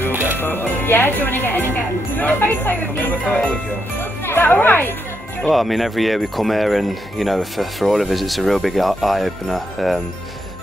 a photo with you guys. Is that alright? Well, I mean, every year we come here, and you know, for, for all of us, it's a real big eye opener. Um,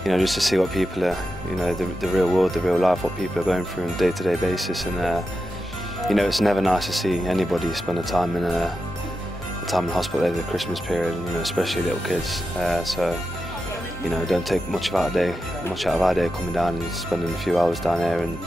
you know, just to see what people are, you know, the, the real world, the real life, what people are going through on a day-to-day basis, and uh, you know, it's never nice to see anybody spend a time in a, a time in hospital over the Christmas period, you know, especially little kids. Uh, so, you know, don't take much of our day, much out of our day coming down and spending a few hours down here and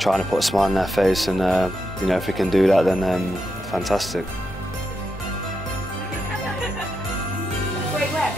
trying to put a smile on their face. And uh, you know, if we can do that, then um, fantastic.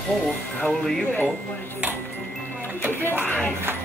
Paul, how old are you, Paul?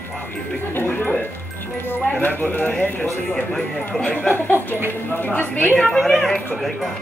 Wow, you're a big boy, do it. Can I go to the hairdresser to get my hair cut like that? Just You me, may never haven't had a you? haircut like that.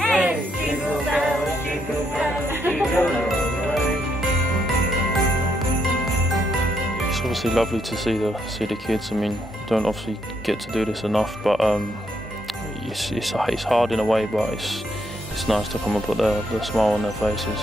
Hey, jingle bells, jingle bells, jingle bells. It's obviously lovely to see the see the kids. I mean, don't obviously get to do this enough, but um, it's, it's it's hard in a way, but it's it's nice to come and put the, the smile on their faces.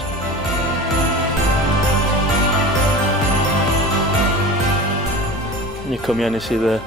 You come here and you see the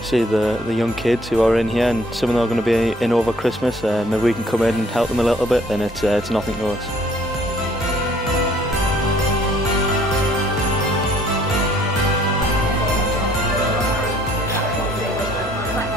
see the, the young kids who are in here, and some of them are going to be in over Christmas. Uh, maybe we can come in and help them a little bit, then it's uh, it's nothing to us.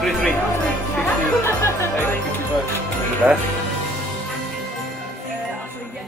Three, three.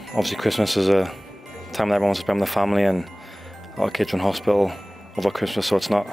Obviously, Christmas is a time that everyone wants to spend with their family, and a lot of kids in hospital over Christmas, so it's not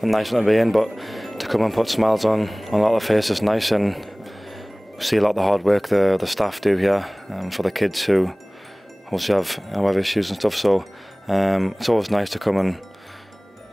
a nice one to be in. But to come and put smiles on, on a lot of faces nice, and see a lot of the hard work the, the staff do here um, for the kids who obviously have, have issues and stuff. So um, it's always nice to come and,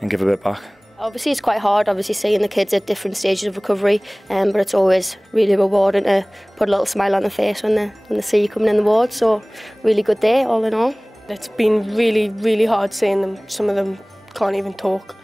and give a bit back. Obviously, it's quite hard, obviously, seeing the kids at different stages of recovery, um, but it's always really rewarding to put a little smile on their face when they, when they see you coming in the ward. So, really good day, all in all. It's been really, really hard seeing them. Some of them can't even talk,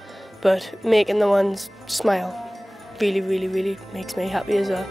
but making the ones smile really, really, really makes me happy as well.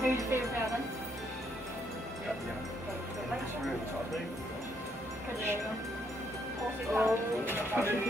Who's your favourite player then?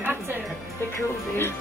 Actor. The cool dude.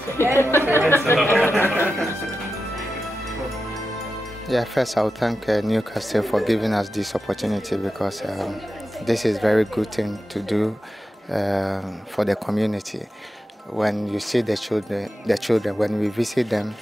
Yeah, first I would thank uh, Newcastle for giving us this opportunity because um, this is very good thing to do um, for the community. When you see the children, the children, when we visit them,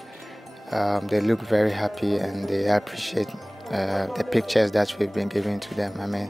um, they look very happy and they appreciate uh, the pictures that we've been giving to them. I mean,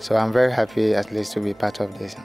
so I'm very happy at least to be part of this.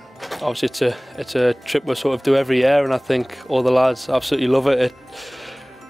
Obviously, it's a it's a trip we sort of do every year, and I think all the lads absolutely love it. It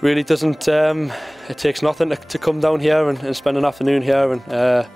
really doesn't. Um, it takes nothing to, to come down here and, and spend an afternoon here, and uh,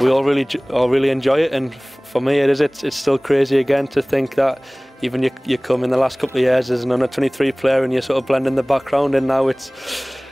we all really all really enjoy it. And for me, it is. It's it's still crazy again to think that even you, you come in the last couple of years as an under 23 player and you're sort of blending the background and now it's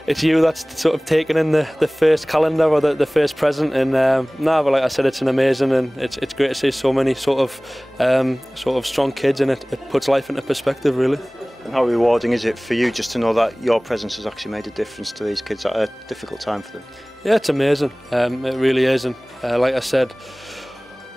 it's you that's sort of taken in the, the first calendar or the, the first present and um, nah, but like I said it's an amazing and it's, it's great to see so many sort of um, sort of strong kids and it, it puts life into perspective really. And how rewarding is it for you just to know that your presence has actually made a difference to these kids at a difficult time for them? Yeah, it's amazing. Um, it really is and uh, like I said,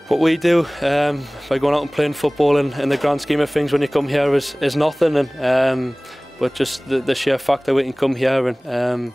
what we do um, by going out and playing football in, in the grand scheme of things when you come here is, is nothing, and um, but just the, the sheer fact that we can come here and. Um,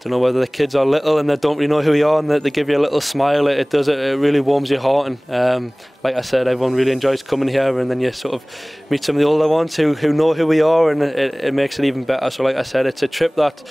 I don't know whether the kids are little and they don't really know who we are and that they give you a little smile. It, it does it. It really warms your heart. And um, like I said, everyone really enjoys coming here. And then you sort of meet some of the older ones who, who know who we are, and it, it makes it even better. So like I said, it's a trip that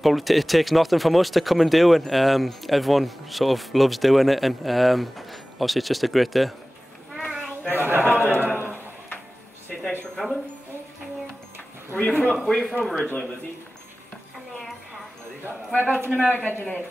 probably it takes nothing from us to come and do, and um, everyone sort of loves doing it. And um, obviously, it's just a great day. Hi. Say thanks for coming. Where are you from? Where are you from originally, Lizzie? America. Whereabouts in America do you live?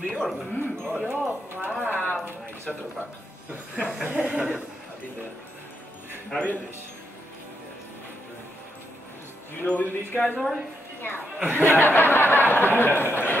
New York. Mm, New York, wow. Central Park. Have been there. Have you? Do you know who these guys are? Thanks,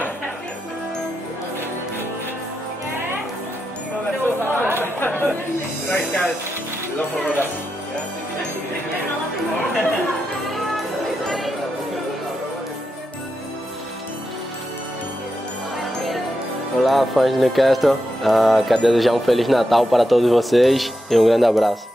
Olá, fãs do Newcastle. Uh, quero desejar um Feliz Natal para todos vocês e um grande abraço.